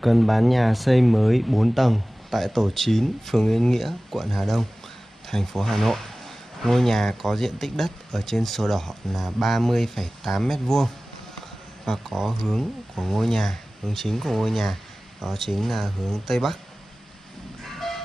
Cần bán nhà xây mới 4 tầng tại tổ 9, phường Yên Nghĩa, quận Hà Đông, thành phố Hà Nội. Ngôi nhà có diện tích đất ở trên sổ đỏ là 30,8 m2 và có hướng của ngôi nhà, hướng chính của ngôi nhà đó chính là hướng Tây Bắc.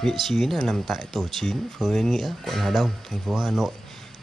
Vị trí là nằm tại tổ 9, phường Yên Nghĩa, quận Hà Đông, thành phố Hà Nội,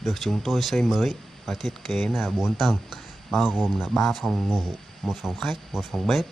được chúng tôi xây mới và thiết kế là 4 tầng, bao gồm là 3 phòng ngủ, một phòng khách, một phòng bếp,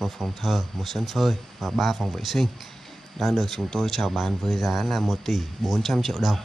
một phòng thờ, một sân phơi và 3 phòng vệ sinh đang được chúng tôi chào bán với giá là 1 tỷ 400 triệu đồng.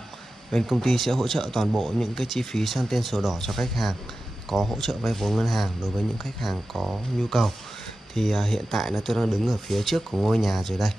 Bên công ty sẽ hỗ trợ toàn bộ những cái chi phí sang tên sổ đỏ cho khách hàng, có hỗ trợ vay vốn ngân hàng đối với những khách hàng có nhu cầu. Thì à, hiện tại là tôi đang đứng ở phía trước của ngôi nhà rồi đây.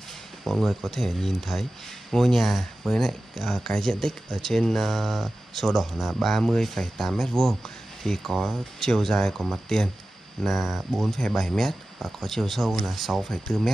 Mọi người có thể nhìn thấy ngôi nhà với lại à, cái diện tích ở trên à, sổ đỏ là 30,8 m2 thì có chiều dài của mặt tiền là 4,7 m và có chiều sâu là 6,4 m.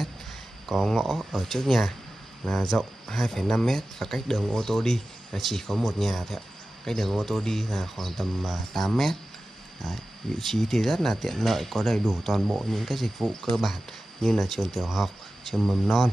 Có ngõ ở trước nhà là rộng 2,5 m và cách đường ô tô đi là chỉ có một nhà thôi ạ. Cách đường ô tô đi là khoảng tầm à, 8 m. Đấy, vị trí thì rất là tiện lợi, có đầy đủ toàn bộ những cái dịch vụ cơ bản như là trường tiểu học, trường mầm non,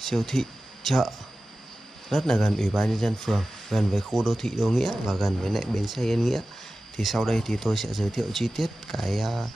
siêu thị, chợ. Rất là gần Ủy ban nhân dân phường, gần với khu đô thị Đô Nghĩa và gần với lại bến xe Yên Nghĩa. Thì sau đây thì tôi sẽ giới thiệu chi tiết cái uh,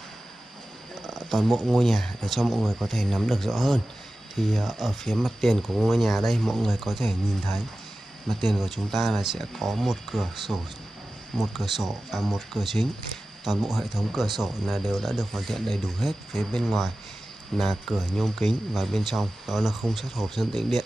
toàn bộ ngôi nhà để cho mọi người có thể nắm được rõ hơn. Thì ờ, ở phía mặt tiền của ngôi nhà đây mọi người có thể nhìn thấy, mặt tiền của chúng ta là sẽ có một cửa sổ, một cửa sổ và một cửa chính. Toàn bộ hệ thống cửa sổ là đều đã được hoàn thiện đầy đủ hết. Phía bên ngoài là cửa nhôm kính và bên trong đó là khung sắt hộp sơn tĩnh điện.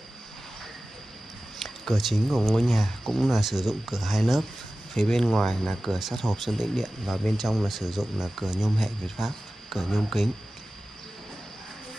Cửa chính của ngôi nhà cũng là sử dụng cửa hai lớp. Phía bên ngoài là cửa sắt hộp sơn tĩnh điện và bên trong là sử dụng là cửa nhôm hệ Việt Pháp cửa nhôm kính.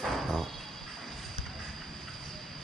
Đó.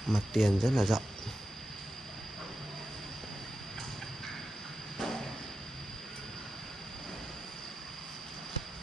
Mặt tiền rất là rộng.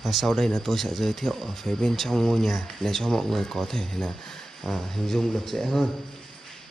Và sau đây là tôi sẽ giới thiệu ở phía bên trong ngôi nhà để cho mọi người có thể là à, hình dung được dễ hơn.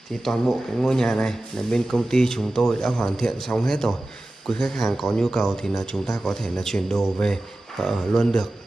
Thì toàn bộ cái ngôi nhà này là bên công ty chúng tôi đã hoàn thiện xong hết rồi. Quý khách hàng có nhu cầu thì là chúng ta có thể là chuyển đồ về và ở luôn được.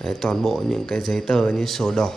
Đấy, toàn bộ những cái giấy tờ như sổ đỏ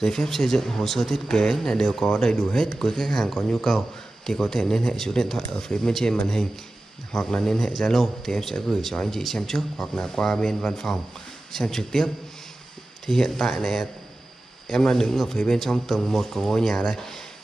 giấy phép xây dựng hồ sơ thiết kế là đều có đầy đủ hết. Quý khách hàng có nhu cầu thì có thể liên hệ số điện thoại ở phía bên trên màn hình hoặc là liên hệ Zalo thì em sẽ gửi cho anh chị xem trước hoặc là qua bên văn phòng xem trực tiếp. Thì hiện tại này em đang đứng ở phía bên trong tầng 1 của ngôi nhà đây.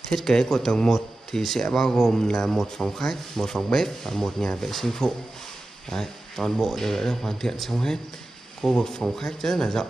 Thiết kế của tầng 1 thì sẽ bao gồm là một phòng khách một phòng bếp và một nhà vệ sinh phụ. Đấy, toàn bộ đều đã được hoàn thiện xong hết khu vực phòng khách rất là rộng.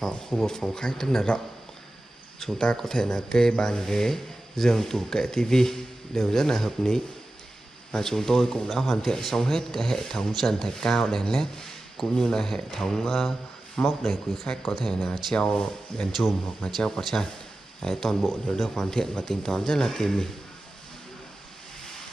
Ở khu vực phòng khách rất là rộng. Chúng ta có thể là kê bàn ghế giường tủ kệ tivi đều rất là hợp lý. Và chúng tôi cũng đã hoàn thiện xong hết cái hệ thống trần thạch cao đèn led cũng như là hệ thống uh, móc để quý khách có thể là treo đèn chùm hoặc là treo quạt trần Đấy, toàn bộ đều được hoàn thiện và tính toán rất là tỉ mỉ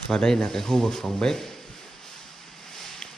và đây là cái khu vực phòng bếp.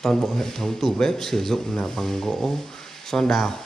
Toàn bộ hệ thống tủ bếp sử dụng là bằng gỗ son đào.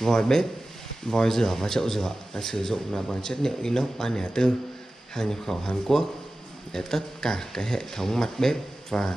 Vòi bếp, vòi rửa và chậu rửa là sử dụng là bằng chất liệu inox 304 hàng nhập khẩu Hàn Quốc để tất cả cái hệ thống mặt bếp và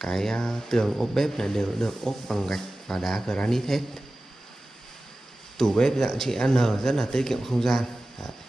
cái à, tường ốp bếp này đều được ốp bằng gạch và đá granite hết. Tủ bếp dạng chữ N rất là tiết kiệm không gian. Đấy.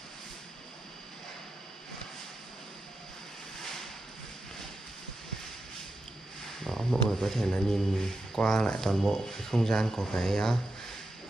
Mọi người có thể là nhìn qua lại toàn bộ cái không gian của cái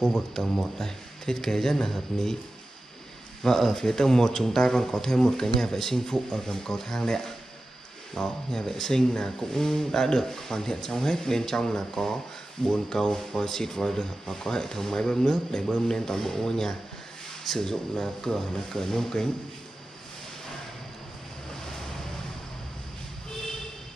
khu vực tầng 1 đây. Thiết kế rất là hợp lý. Và ở phía tầng 1 chúng ta còn có thêm một cái nhà vệ sinh phụ ở gầm cầu thang đấy ạ. Đó, nhà vệ sinh là cũng đã được hoàn thiện xong hết. Bên trong là có bồn cầu, vòi xịt, vòi rửa và có hệ thống máy bơm nước để bơm lên toàn bộ ngôi nhà. Sử dụng là cửa là cửa nhôm kính.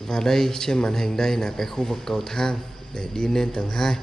Và đây trên màn hình đây là cái khu vực cầu thang để đi lên tầng 2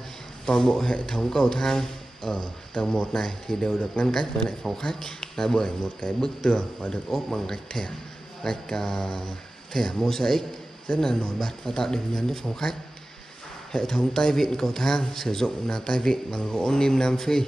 toàn bộ hệ thống cầu thang ở tầng 1 này thì đều được ngăn cách với lại phòng khách. Là bởi một cái bức tường và được ốp bằng gạch thẻ gạch uh, thẻ mosaic rất là nổi bật và tạo điểm nhấn cho phòng khách. Hệ thống tay vịn cầu thang sử dụng là tay vịn bằng gỗ nim nam phi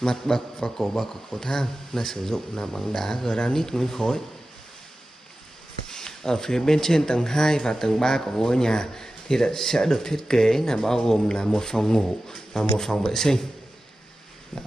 mặt bậc và cổ bậc của cầu thang là sử dụng là bằng đá granite nguyên khối ở phía bên trên tầng 2 và tầng 3 của ngôi nhà thì sẽ được thiết kế là bao gồm là một phòng ngủ và một phòng vệ sinh. Đấy.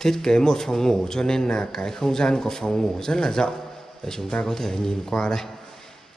thiết kế một phòng ngủ cho nên là cái không gian của phòng ngủ rất là rộng. Để chúng ta có thể nhìn qua đây.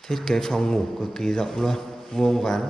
Thiết kế phòng ngủ cực kỳ rộng luôn, vuông vắn.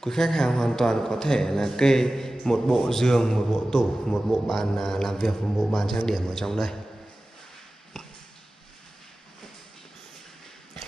Quý khách hàng hoàn toàn có thể là kê một bộ giường, một bộ tủ, một bộ bàn à, làm việc, một bộ bàn trang điểm ở trong đây.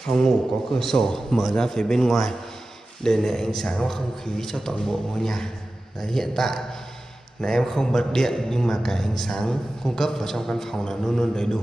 Phòng ngủ có cửa sổ mở ra phía bên ngoài để lấy ánh sáng và không khí cho toàn bộ ngôi nhà. Đấy, hiện tại là em không bật điện nhưng mà cái ánh sáng cung cấp vào trong căn phòng là luôn luôn đầy đủ.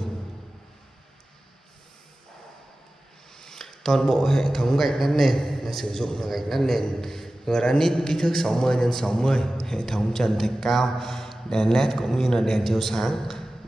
Toàn bộ hệ thống gạch lát nền là sử dụng là gạch lát nền granite kích thước 60 x 60 hệ thống trần thạch cao, đèn led cũng như là đèn chiếu sáng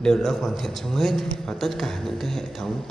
đều đã hoàn thiện xong hết và tất cả những cái hệ thống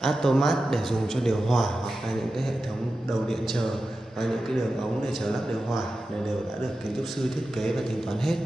automat để dùng cho điều hòa hoặc là những cái hệ thống đầu điện chờ và những cái đường ống để chờ lắp điều hòa này đều đã được kiến trúc sư thiết kế và tính toán hết.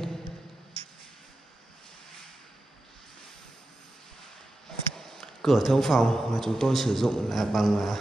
Cửa thông phòng mà chúng tôi sử dụng là bằng à,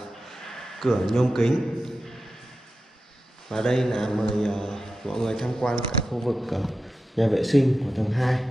cửa nhôm kính. Và đây là mời uh, mọi người tham quan cái khu vực uh, nhà vệ sinh của tầng 2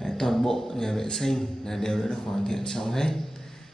Đấy, toàn bộ nhà vệ sinh là đều đã được hoàn thiện xong hết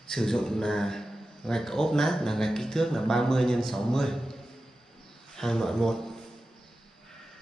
sử dụng là gạch ốp nát, là gạch kích thước là 30 x 60 hàng loại một,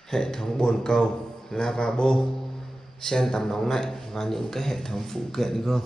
hệ thống bồn cầu, lavabo, sen tắm nóng lạnh và những cái hệ thống phụ kiện gương,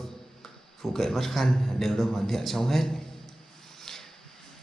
phụ kiện vắt khăn đều được hoàn thiện xong hết.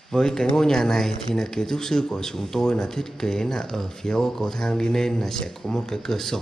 Với cái ngôi nhà này thì là kiến trúc sư của chúng tôi là thiết kế là ở phía ô cầu thang đi lên là sẽ có một cái cửa sổ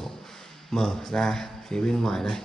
mở ra phía bên ngoài này.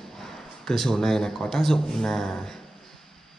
Cửa sổ này là có tác dụng là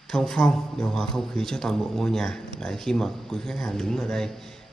thông phong điều hòa không khí cho toàn bộ ngôi nhà. Đấy khi mà quý khách hàng đứng ở đây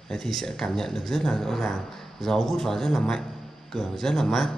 đấy thì sẽ cảm nhận được rất là rõ ràng. Gió hút vào rất là mạnh cửa rất là mát.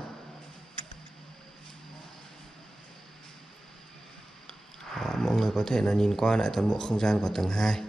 Đó, mọi người có thể là nhìn qua lại toàn bộ không gian của tầng 2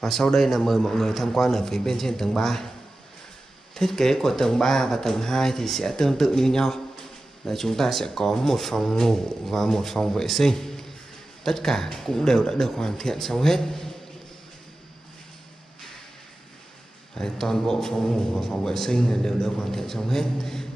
Và sau đây là mời mọi người tham quan ở phía bên trên tầng 3 Thiết kế của tầng 3 và tầng 2 thì sẽ tương tự như nhau. Đấy, chúng ta sẽ có một phòng ngủ và một phòng vệ sinh. Tất cả cũng đều đã được hoàn thiện xong hết. Đấy, toàn bộ phòng ngủ và phòng vệ sinh đều được hoàn thiện xong hết.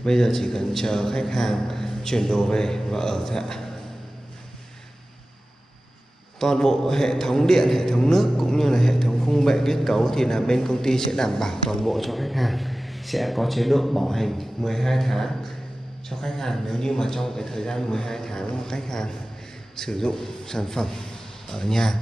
Bây giờ chỉ cần chờ khách hàng chuyển đồ về và ở thôi ạ. Toàn bộ hệ thống điện hệ thống nước cũng như là hệ thống khung bệ kết cấu thì là bên công ty sẽ đảm bảo toàn bộ cho khách hàng. Sẽ có chế độ bảo hành 12 tháng cho khách hàng. Nếu như mà trong cái thời gian 12 tháng mà khách hàng sử dụng sản phẩm ở nhà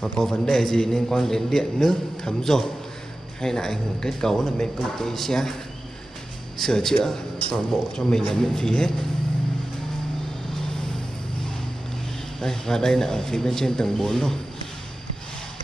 và có vấn đề gì liên quan đến điện, nước, thấm dột hay là ảnh hưởng kết cấu là bên công ty sẽ sửa chữa toàn bộ cho mình là miễn phí hết. Đây, và đây là ở phía bên trên tầng 4 rồi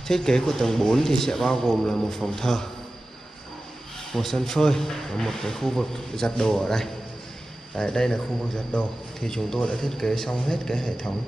thiết kế của tầng 4 thì sẽ bao gồm là một phòng thờ, một sân phơi và một cái khu vực giặt đồ ở đây. Đấy, đây là khu vực giặt đồ thì chúng tôi đã thiết kế xong hết cái hệ thống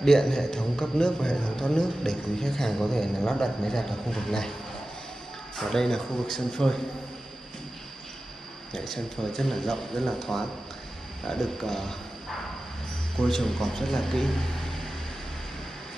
điện hệ thống cấp nước và hệ thống thoát nước để quý khách hàng có thể là lắp đặt máy giặt ở khu vực này. Và đây là khu vực sân phơi. Đấy, sân phơi rất là rộng rất là thoáng. Đã được uh, cô trồng cọp rất là kỹ.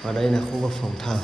Và đây là khu vực phòng thờ.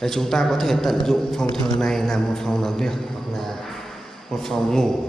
Đấy, chúng ta có thể tận dụng phòng thờ này là một phòng làm việc hoặc là một phòng ngủ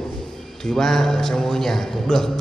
thứ ba ở trong ngôi nhà cũng được.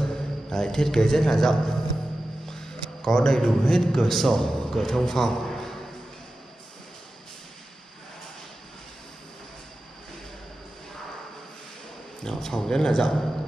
Đấy, thiết kế rất là rộng. Có đầy đủ hết cửa sổ cửa thông phòng. Đó, phòng rất là rộng.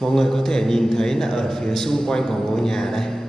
Mọi người có thể nhìn thấy là ở phía xung quanh của ngôi nhà đây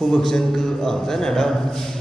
khu vực dân cư ở rất là đông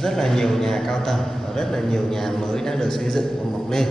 rất là nhiều nhà cao tầng và rất là nhiều nhà mới đã được xây dựng và mọc lên.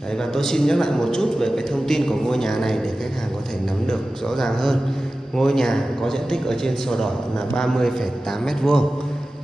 Đấy, và tôi xin nhắc lại một chút về cái thông tin của ngôi nhà này để khách hàng có thể nắm được rõ ràng hơn. Ngôi nhà có diện tích ở trên sổ đỏ là 30,8 m2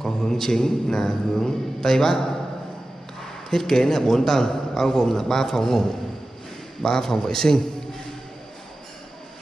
có hướng chính là hướng Tây Bắc. Thiết kế là 4 tầng bao gồm là 3 phòng ngủ 3 phòng vệ sinh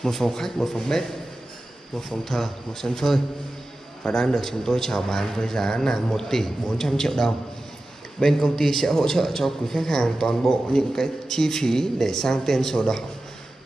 một phòng khách một phòng bếp một phòng thờ một sân phơi và đang được chúng tôi chào bán với giá là 1 tỷ 400 triệu đồng. Bên công ty sẽ hỗ trợ cho quý khách hàng toàn bộ những cái chi phí để sang tên sổ đỏ.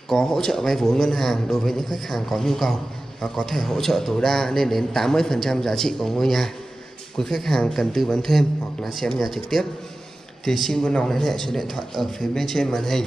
Có hỗ trợ vay vốn ngân hàng đối với những khách hàng có nhu cầu và có thể hỗ trợ tối đa lên đến 80% giá trị của ngôi nhà. Quý khách hàng cần tư vấn thêm hoặc là xem nhà trực tiếp thì xin vui lòng liên hệ số điện thoại ở phía bên trên màn hình.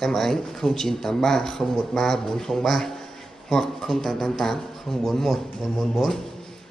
Em ánh 0983 013 403 hoặc 0888 041 114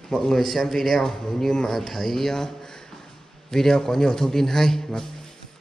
mọi người xem video, nếu như mà thấy ờ, video có nhiều thông tin hay và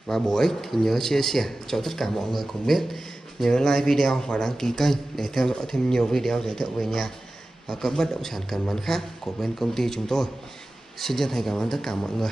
và bổ ích thì nhớ chia sẻ cho tất cả mọi người cùng biết. Nhớ like video và đăng ký kênh để theo dõi thêm nhiều video giới thiệu về nhà và các bất động sản cần bán khác của bên công ty chúng tôi. Xin chân thành cảm ơn tất cả mọi người.